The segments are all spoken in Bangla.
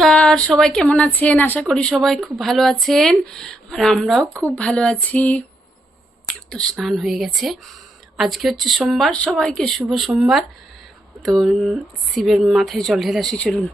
নমস্কার, সবাই কেমন আছেন? আশা করি সবাই খুব ভালো আছেন, আর আমরাও খুব ভালো আছি। তো স্নান হয়ে গেছে। আজকে হচ্ছে সোমবার, সবাইকে শুভ সোমবার। তো শিবের মাথায় জল ঢেলে আসি, চলুন।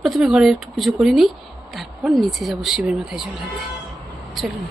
প্রথমে ঘরে একটু পুজো করে নিই, তারপর নিচে যাব শিবের মাথায় জল ঢালতে। চলুন।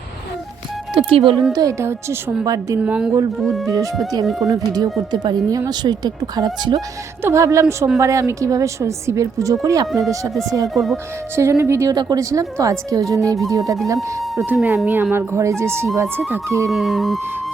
তো কি বলুন তো, এটা হচ্ছে সোমবার দিন, মঙ্গল, বুধ, বৃহস্পতি, আমি কোনো ভিডিও করতে পারিনি, আমার শরীরটা একটু খারাপ ছিল। তো ভাবলাম সোমবারে আমি কীভাবে শিবের পুজো করি, আপনাদের সাথে শেয়ার করব। সেই জন্য ভিডিওটা করেছিলাম, তো আজকে ওই জন্য এই ভিডিওটা দিলাম। প্রথমে আমি আমার ঘরে যে শিব আছে, তাকে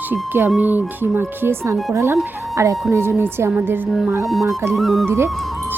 শিবকে আমি ঘি মাখিয়ে স্নান করালাম। আর এখন এই যে নিচে আমাদের মা মা কালীর মন্দিরে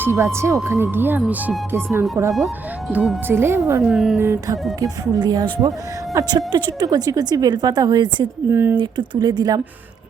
শিব আছে, ওখানে গিয়ে আমি শিবকে স্নান করাবো, ধূপ জেলে ঠাকুরকে ফুল দিয়ে আসব। আর ছোট্ট ছোট্ট কচি কচি বেলপাতা হয়েছে একটু তুলে দিলাম।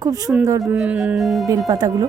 খুব সুন্দর বেলপাতাগুলো।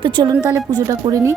তো চলুন তাহলে পুজোটা করে নিই।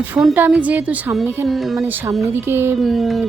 আর ফোনটা আমি যেহেতু সামনেখান মানে সামনের দিকে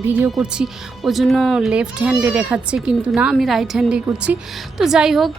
ভিডিও করছি ওই জন্য লেফট হ্যান্ডে দেখাচ্ছে, কিন্তু না, আমি রাইট হ্যান্ডে করছি। তো যাই হোক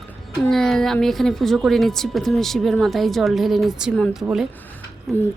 আমি এখানে পুজো করে নিচ্ছি, প্রথমে শিবের মাথায় জল ঢেলে নিচ্ছি মন্ত্র বলে।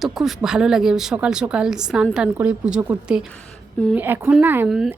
তো খুব ভালো লাগে, সকাল সকাল স্নান টান করে পুজো করতে। এখন না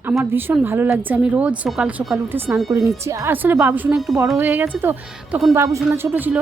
আমার ভীষণ ভালো লাগছে, আমি রোজ সকাল সকাল উঠে স্নান করে নিচ্ছি। আসলে বাবুসোনা একটু বড় হয়ে গেছে তো, তখন বাবুসোনা ছোট ছিল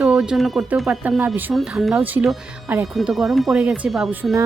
তো ওর জন্য করতেও পারতাম না, ভীষণ ঠান্ডাও ছিল। আর এখন তো গরম পড়ে গেছে বাবুসোনা।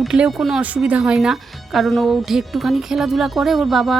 উঠলেও কোনো অসুবিধা হয় না, কারণ ও উঠে একটুখানি খেলাধুলা করে, ওর বাবা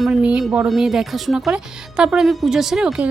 আমার মেয়ে, বড় মেয়ে দেখাশোনা করে। তারপরে আমি পুজো সেরে ওকে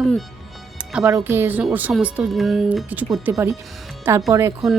আবার ওকে ওর সমস্ত কিছু করতে পারি। তারপর এখন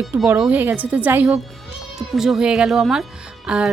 একটু বড় হয়ে গেছে, তো যাই হোক, তো পুজো হয়ে গেল আমার। আর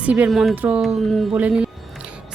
শিবের মন্ত্র বলে নিলাম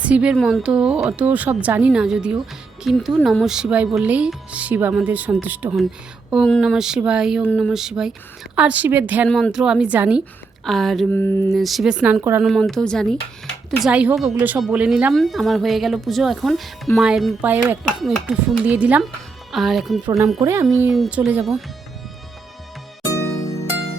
শিবের মন্ত্র অত সব জানি না যদিও কিন্তু নম শিবায় বললেই শিব আমাদের সন্তুষ্ট হন। ওং নম শিবাই ওং নম শিবায়। আর শিবের ধ্যান মন্ত্র আমি জানি, আর শিবের স্নান করানো মন্ত্রও জানি। তো যাই হোক, ওগুলো সব বলে নিলাম। আমার হয়ে গেল পুজো। এখন মায়ের পায়েও একটু একটু ফুল দিয়ে দিলাম। আর এখন প্রণাম করে আমি চলে যাব।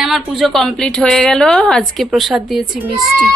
এখানে আমার পুজো কমপ্লিট হয়ে গেল। আজকে প্রসাদ দিয়েছি মিষ্টি।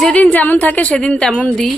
যেদিন যেমন থাকে সেদিন তেমন দিই।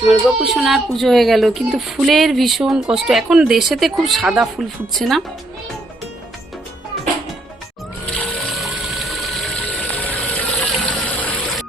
আমার গপু সোনার পুজো হয়ে গেল, কিন্তু ফুলের ভীষণ কষ্ট। এখন দেশেতে খুব সাদা ফুল ফুটছে না।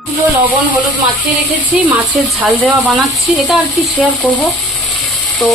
পুরো লবণ হলুদ মাখিয়ে রেখেছি, মাছের ঝাল দেওয়া বানাচ্ছি। এটা আর কি শেয়ার করব? তো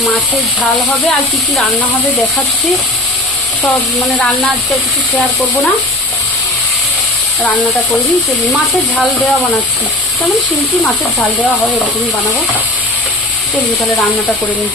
মাছের ঝাল হবে আর কি কি রান্না হবে দেখাচ্ছি। সব মানে রান্না আজকে কিছু শেয়ার করব না। রান্নাটা করে চলুন। মাছের ঝাল দেওয়া বানাচ্ছি। তেমন সিম্পি মাছের ঝাল দেওয়া হয় এরকমই বানাবো। চলুন তাহলে রান্নাটা করে নিই।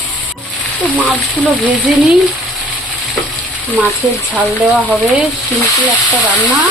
তো মাছগুলো ভেজে নিই। মাছের ঝাল দেওয়া হবে, সিম্পল একটা রান্না।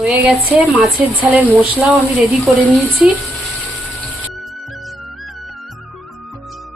হয়ে গেছে। মাছের ঝালের মশলাও আমি রেডি করে নিয়েছি।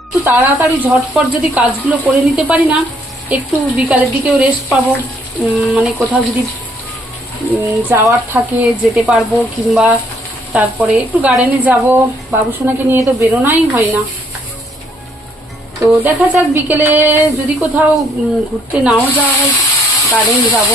একটু তাড়াতাড়ি, ঝটপট যদি কাজগুলো করে নিতে পারি না, একটু বিকালের দিকেও রেস্ট পাবো। মানে কোথাও যদি যাওয়ার থাকে, যেতে পারব, কিংবা তারপরে একটু গার্ডেনে যাব। বাবুসোনাকে নিয়ে তো বেরোনাই হয় না। তো দেখা যাক, বিকেলে যদি কোথাও ঘুরতে নাও যাওয়া হয় গার্ডেন যাব।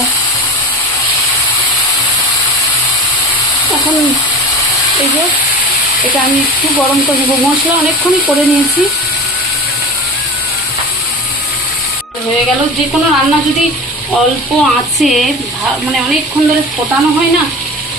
এখন এই যে এটা আমি একটু গরম করে নেব। মশলা অনেকক্ষণই করে নিয়েছি। হয়ে গেল। যে কোনো রান্না যদি অল্প ভা- মানে অনেকক্ষণ ধরে ফোটানো হয় না,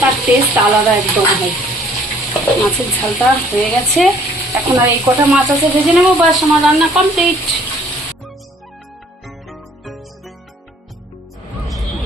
তার টেস্ট আলাদা একদম হয়। মাছের ঝালটা হয়ে গেছে। এখন আর এই কটা মাছ আছে ভেজে নেব বাস আমার রান্না কমপ্লিট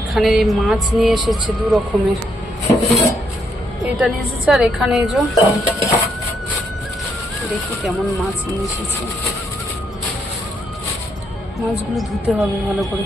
এখানে মাছ নিয়ে এসেছে দু রকমের। এটা নিয়ে এসেছে, আর এখানে এই যে দেখি কেমন মাছ নিয়ে এসেছে। মাছগুলো ধুতে হবে ভালো করে।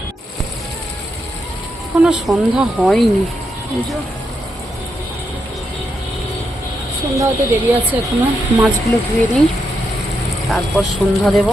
এখনও সন্ধ্যা হয়নি। সন্ধ্যা হতে দেরি আছে এখনও, মাছগুলো ধুয়ে নিই, তারপর সন্ধ্যা দেব।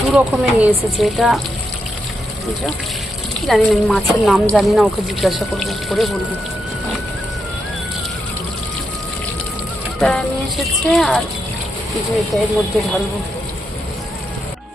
দু রকমের নিয়ে এসেছে, এটা কি জানি না মাছের নাম জানি না, ওকে জিজ্ঞাসা করব, করে বলব।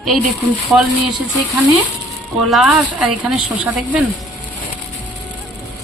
এই দেখুন, ফল নিয়ে এসেছে এখানে, কলা আর এখানে শসা, দেখবেন?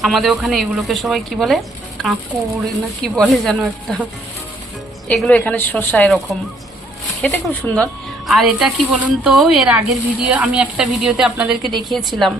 আমাদের ওখানে এগুলোকে সবাই কি বলে? কাঁকুর না কি বলে যেন একটা। এগুলো এখানে শসা এরকম। খেতে খুব সুন্দর। আর এটা কি বলুন তো, এর আগের ভিডিও, আমি একটা ভিডিওতে আপনাদেরকে দেখিয়েছিলাম।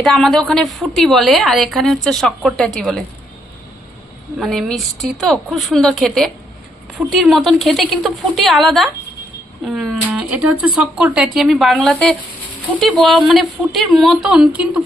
এটা আমাদের ওখানে ফুটি বলে, আর এখানে হচ্ছে শক্কর ট্যাটি বলে। মানে মিষ্টি তো, খুব সুন্দর খেতে। ফুটির মতন খেতে, কিন্তু ফুটি আলাদা। এটা হচ্ছে শক্কর ট্যাটি। আমি বাংলাতে ফুটি মানে ফুটির মতন, কিন্তু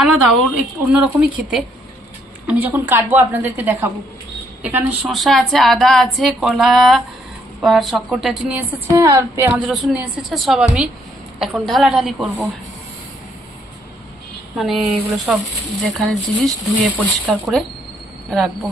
আলাদা, ওর অন্যরকমই খেতে। আমি যখন কাটবো, আপনাদেরকে দেখাবো। এখানে শসা আছে, আদা আছে, কলা আর শক্কর ট্যাটি নিয়ে এসেছে আর পেঁয়াজ, রসুন নিয়ে এসেছে, সব আমি এখন ঢালাঢালি করব। মানে এগুলো সব যেখানে জিনিস ধুয়ে পরিষ্কার করে রাখব।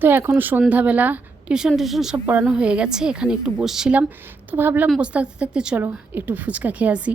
তো এখন সন্ধ্যাবেলা, টিউশন টিউশন সব পড়ানো হয়ে গেছে, এখানে একটু বসছিলাম। তো ভাবলাম, বসে থাকতে থাকতে চলো, একটু ফুচকা খেয়ে আসি।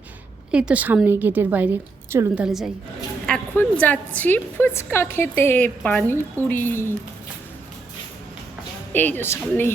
এই তো সামনে গেটের বাইরে, চলুন তাহলে যাই। এখন যাচ্ছি ফুচকা খেতে, পানিপুরি। এই যে সামনে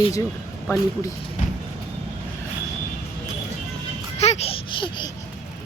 এই যে পানিপুরি।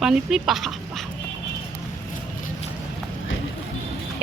পানিপুরি পাহা পাহা।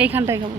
এইখানটায় খাব।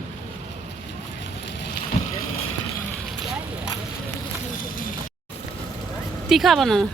তিখা বানানো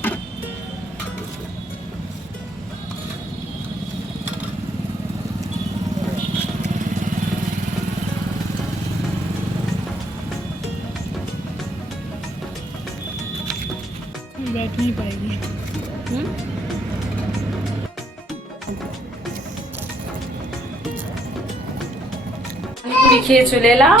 খেয়ে চলে এলাম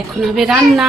এখন হবে রান্না।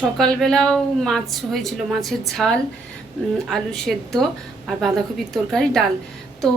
সকালবেলাও মাছ হয়েছিল মাছের ঝাল আলু সেদ্ধ। আর বাঁধাকপির তরকারি, ডাল। তো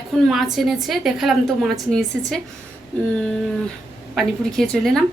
এখন মাছ এনেছে, দেখালাম তো মাছ নিয়ে এসেছে। পানিপুরি খেয়ে চলে এলাম।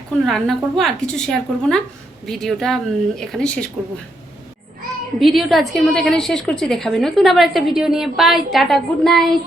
এখন রান্না করব, আর কিছু শেয়ার করব না। ভিডিওটা এখানে শেষ করব। ভিডিওটা আজকের মতো এখানে শেষ করছি। দেখাবে নতুন আবার একটা ভিডিও নিয়ে। Bye tata good night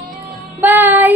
bye